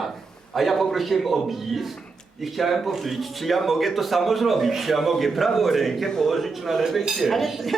tak. A ja poprosiłem o bis i chciałem powiedzieć, czy ja mogę to samo zrobić. Czy ja mogę prawą rękę położyć na lewej piersi.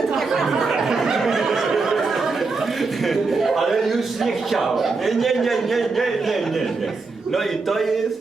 Ale już nie chciałem. Nie, nie, nie, nie, nie, nie, nie, nie. No i to jest...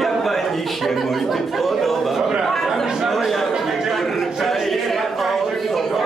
Jak pani się mój ty podoba? No jak nie kurka jest osoba.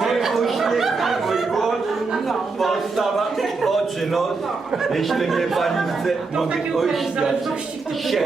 Mój uśmiech, mój głos, postawa, oczy, no. Jeśli mnie pani chce, mogę oświadczyć się.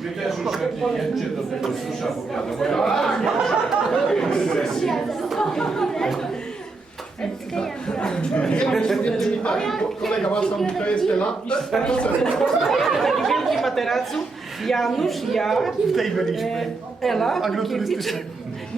Wy też już lepiej jedźcie do tego susza powiada, bo ja Kolega Watson, to jest Ela? Taki wielki materacu. Janusz, ja, W tej byliśmy. e, Ela, Agroturystycznej.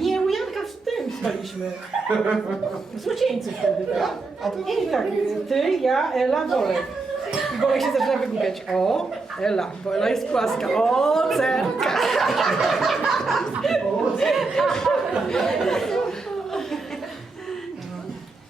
Nie, u Janka w tym staliśmy. W Złocieńcu wtedy, tak? I tak, ty, ja, Ela, Bolek. I Bolek się zaczyna wygłupiać. O, Ela, bo Ela jest płaska. O, cerka.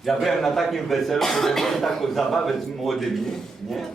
Ja byłem na takim weselu, że miałem taką zabawę z młodymi, nie?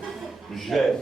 Że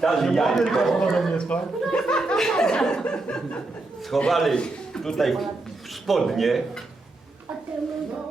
dali jajko, Podobnie jest, tak? schowali tutaj w spodnie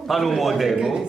panu młodemu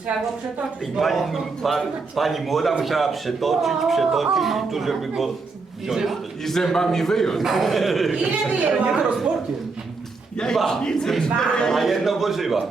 Trzeba go przetoczyć. i pani, pa, pani młoda musiała przetoczyć, przetoczyć i tu, żeby go wziąć. i zębami wyjąć. Ile wyjęła? Dwa, a jedno włożyła.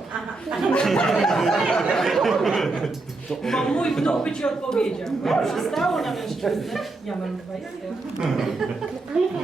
Bo mój wnuk by ci odpowiedział. Przystało na mężczyznę. Ja mam 20.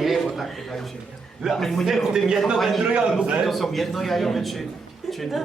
Nie, bo tak wydaje się. W tym jedno wędrujące. To są jedno jajowe czy, czy dwa?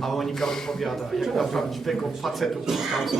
A Monika odpowiada, jak na prawdziwego facetu tam są.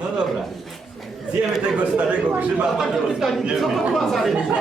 No dobra. Zjemy tego starego grzyba. A takie pytanie, Nie co wiem. to była za rybka?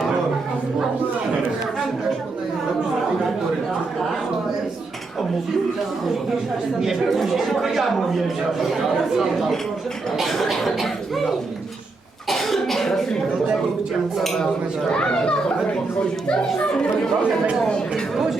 O, mówił? Nie wiem, tylko ja mówiłem, że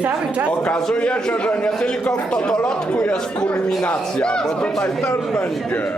Cały czas. Okazuje się, że nie tylko w Totolotku jest kulminacja, bo tutaj też będzie.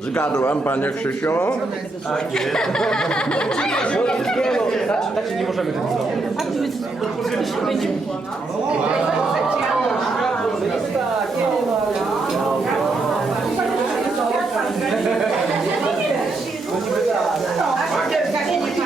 Zgadłem, panie Krzysiu?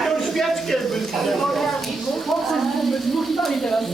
tą świeczkę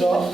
No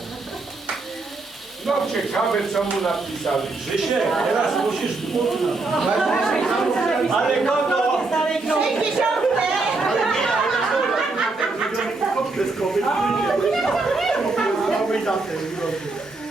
ciekawe co mu napisali. Krzysiek, teraz musisz dmuchnąć. Ale kogo?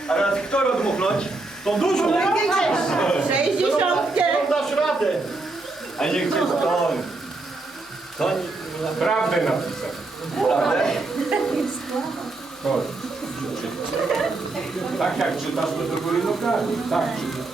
A teraz kto rozmuchnąć? To dużo Sześćdziesiątkę. dasz radę. A niech cię skoń. Koń, Prawdę napisali. prawda? Tak jak czytasz to do góry nogami. Tak czytasz.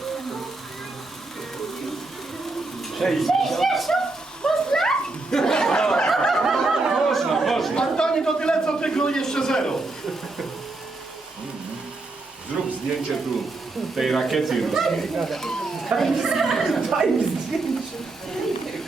60. Można, można. Antoni, to tyle co tylko jeszcze zero. Zrób zdjęcie tu tej rakiety ruskiej.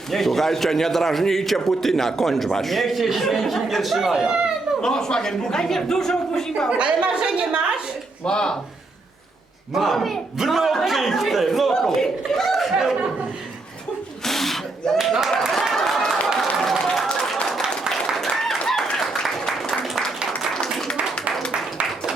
Niech, Słuchajcie, nie drażnijcie Putina, kończ was. niech cię święci nie trzymają. No, szwagier, mów. Najpierw dużą, później małą. Ale marzenie masz? Ma. Mam. Wnuki chcę, wnuków.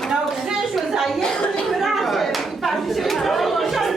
Na krzyżu za jednym razem. I pan się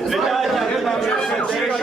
Wydania chyba jeszcze 10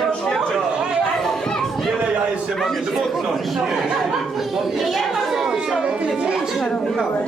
Ile ja jeszcze mogę dmuchnąć? Nie ma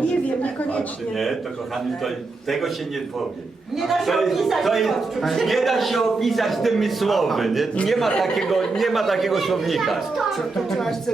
Nie wiem, niekoniecznie. Nie, to kochany, to, tego się nie powie. Nie da się To jest, opisać. to jest, nie da się opisać tymi słowy, nie, nie ma takiego, nie ma takiego słownika.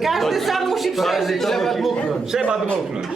Każdy sam musi przeżyć. Trzeba dmuchnąć. Trzeba dmuchnąć.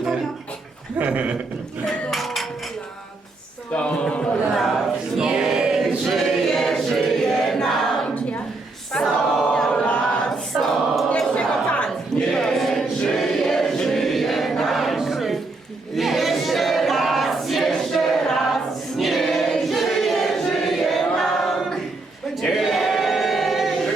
Jeszcze go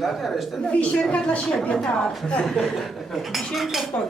bilet, a resztę na Wisienka dla siebie, tak. Wisienka stoi.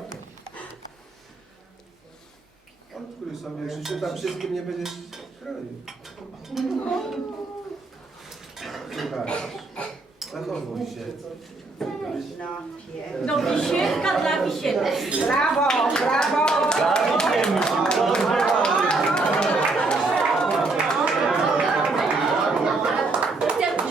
Odkryj sobie, jeszcze tam wszystkim nie będziesz chronił. Słuchaj, zachowuj się. No wisienka dla wisienki. Brawo, brawo. Zawidziemy się, dobrze bardzo.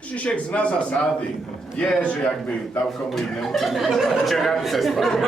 Krzysiek zna zasady. Wie, że jakby dał komu innemu, to cię ręce spadły.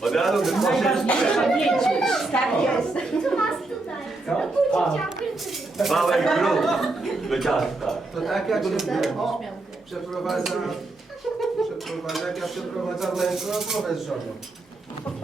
Od razu by poszedł Najważniejsze wiedzieć. Tak jest. Co masz tutaj? No pójdźcie, małe grób do ciasta. To tak jak się przeprowadza, przeprowadza, jak ja przeprowadzam męską rozmowę z żoną.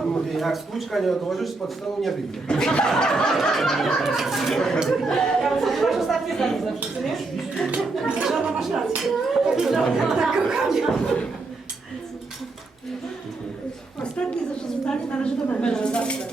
Mówię, jak kłuczka nie odłożysz, spod stołu nie wyjdzie. Ja masz ostatnie zdanie zawsze, co nie? Żona, masz rację. Tak, kochanie. Ostatnie zdanie należy do męża. Męża zawsze.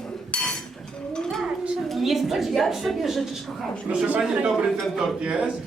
I nie sprzeciwiać Jak sobie życzysz, kochanie? Proszę pani, dobry ten tort jest?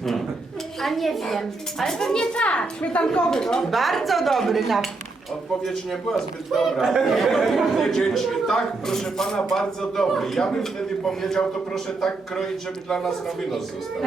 A nie wiem, ale pewnie tak. Śmietankowy, no. Bardzo dobry na Odpowiedź nie była zbyt dobra. Mogę powiedzieć, tak, proszę pana, bardzo dobry. Ja bym wtedy powiedział, to proszę tak kroić, żeby dla nas na wynos został.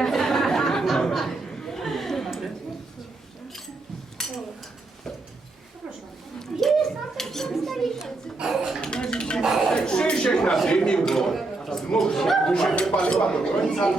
Krzysiek nadymił, bo dmuch mu się wypaliła do końca.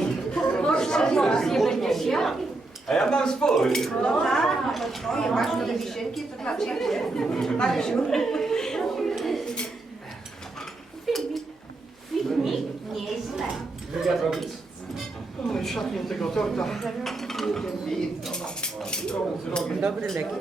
Nie będziesz ja. A ja mam swój. No tak, no to twoje, masz te wisienki, to dla ciebie. Marysiu. Nie jest źle. Wywiad robić. No i szatnię tego torta. Dobry leki,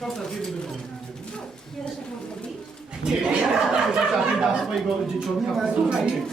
Torta zjedzie do domu. Nie, swojego dzieciątka.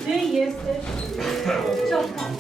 Ty jesteś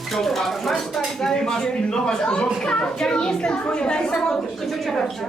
Ciotka, Masz tak, ty daję masz się. pilnować porządku. Ja nie jestem twoja, daj samochód, tylko ciocia babcia.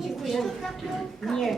Dziękuję. Nie.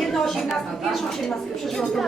Jedno osiemnastkę, pierwszą osiemnastkę przyszłam do domu.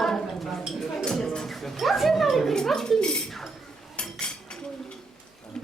Proszę nagrywać film.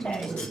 Cześć.